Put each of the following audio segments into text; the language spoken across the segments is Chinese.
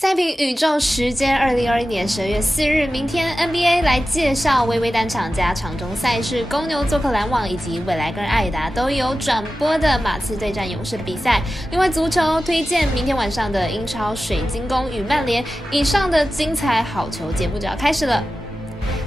赛评宇宙时间，二零二一年十二月四日，明天 NBA 来介绍微微单场加场中赛事，公牛做客篮网，以及未来跟艾达都有转播的马刺对战勇士的比赛。另外，足球推荐明天晚上的英超水晶宫与曼联，以上的精彩好球节目就要开始了。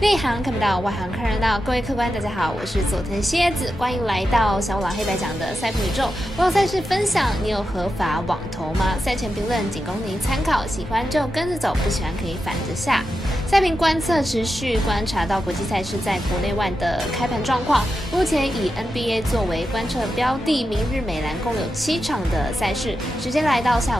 内行看不到，外行看热闹。各位客官，大家好，我是佐藤蝎子，欢迎来到小五郎黑白讲的赛评宇宙。我有赛事分享，你有合法网投吗？赛前评论仅供您参考，喜欢就跟着走，不喜欢可以反着下。赛评观测持续观察到国际赛事在国内外的开盘状况，目前以 NBA 作为观测标的，明日美兰共有七场的赛事，时间来到下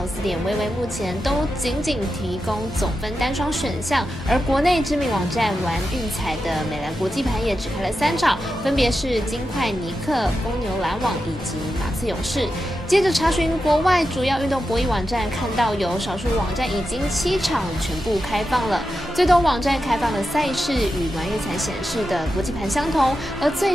午四点，微微目前都仅仅提供总分单双选项，而国内知名网站玩。运彩的美兰国际盘也只开了三场，分别是金块尼克、公牛篮网以及马刺勇士。接着查询国外主要运动博弈网站，看到有少数网站已经七场全部开放了。最多网站开放的赛事与玩运彩显示的国际盘相同，而最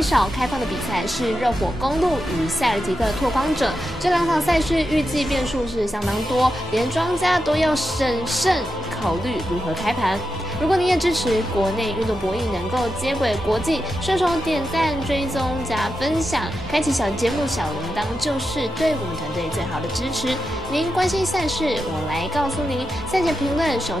少开放的比赛是热火公路与塞尔吉克拓荒者。这两场赛事预计变数是相当多，连庄家都要审慎考虑如何开盘。如果你也支持国内运动博弈能够接轨国际，顺手点赞、追踪、加分享，开启小节目小铃铛，就是对我们团队最好的支持。您关心赛事，我来告诉您赛前评论。首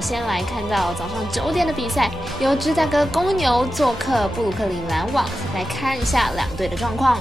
先来看到早上九点的比赛，由芝加哥公牛做客布鲁克林篮网，来看一下两队的状况。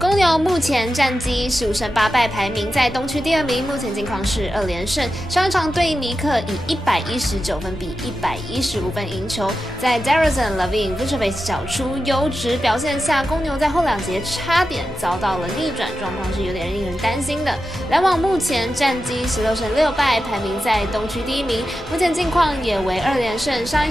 公牛目前战绩十五胜八败，排名在东区第二名。目前近况是二连胜，上一场对尼克以一百一十九分比一百一十五分赢球。在 d e r r z o n Levine、Vucevic 找出优质表现下，公牛在后两节差点遭到了逆转，状况是有点令人担心的。篮网目前战绩十六胜六败，排名在东区第一名。目前近况也为二连胜，上一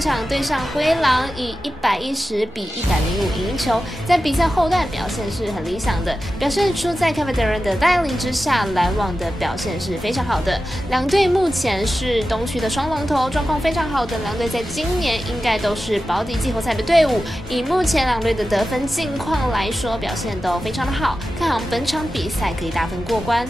场对上灰狼以一百一十比一百零五赢球，在比赛后段表现是很理想。的表现出在 Kevin Durant 的带领之下，篮网的表现是非常好的。两队目前是东区的双龙头，状况非常好的两队，在今年应该都是保底季后赛的队伍。以目前两队的得分近况来说，表现都非常的好，看好本场比赛可以打能过关。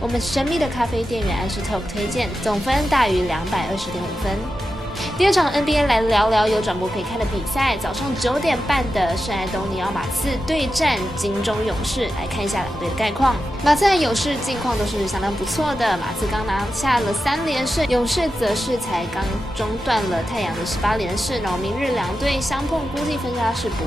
我们神秘的咖啡店员 Ash Talk 推荐总分大于两百二十点五分。第二场 NBA 来聊聊有转播可以看的比赛，早上九点半的圣安东尼奥马刺对战金州勇士，来看一下两队的概况。马刺和勇士近况都是相当不错的，马刺刚拿下了三连胜，勇士则是才刚中断了太阳的十八连胜，然后明日两队相碰，估计分差是不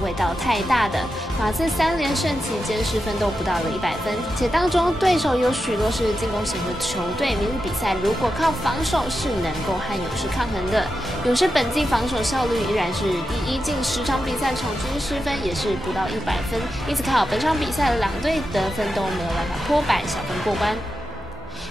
会到太大的。马刺三连胜期间是分都不到了一百分，且当中对手有许多是进攻型的球队，明日比赛如果靠防守是能够和勇士抗衡的。勇士本季防守效率依然是第一，近十场比赛场均失分也是不到一百分，因此看好本场比赛的两队得分都没有办法破百，小分过关。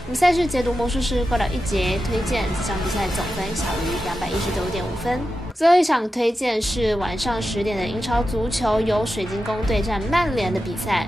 我们赛事解读魔术师过了一节，推荐这场比赛总分小于两百一十九点五分。最后一场推荐是晚上十点的英超足球，由水晶宫对战曼联的比赛。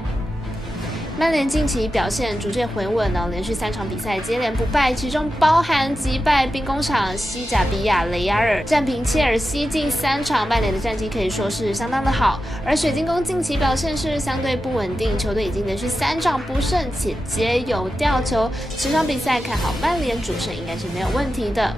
曼联近期表现逐渐回稳呢，连续三场比赛接连不败，其中包含击败兵工厂、西甲比亚雷亚尔，战平切尔西，近三场曼联的战绩可以说是相当的好。而水晶宫近期表现是相对不稳定，球队已经连续三场不胜，且皆有吊球，这场比赛看好曼联主胜应该是没有问题的。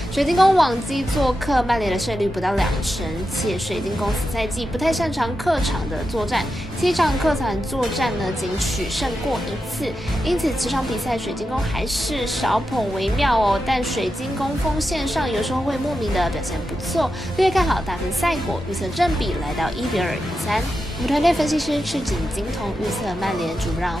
水晶宫往绩做客曼联的胜率不到两成，且水晶宫此赛季不太擅长客场的作战，七场客场作战呢仅取胜过一次，因此此场比赛水晶宫还是少捧为妙哦。但水晶宫锋线上有时候会莫名的表现不错，略看好大分赛果，预测正比来到一比二比三。我们团队分析师赤井金童预测曼联主让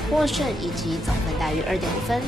获胜以及总分大于二点五分。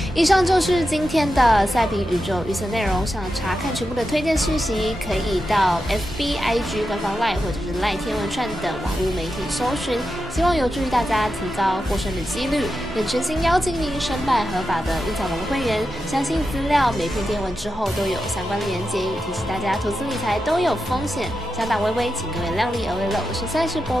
以上就是今天的赛评宇宙预测内容。想查看全部的推荐讯息，可以到 FB、IG 官方 Line 或者是 Line 天文串等网络媒体搜寻。希望有助于大家提高获胜的几率。也诚心邀请您申办合法的运彩网会员。相信资料每篇电文之后都有相关连接。也提醒大家，投资理财都有风险，小打微微，请各位量力而为了。我是赛事播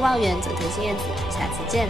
报员佐藤新叶子，下次见。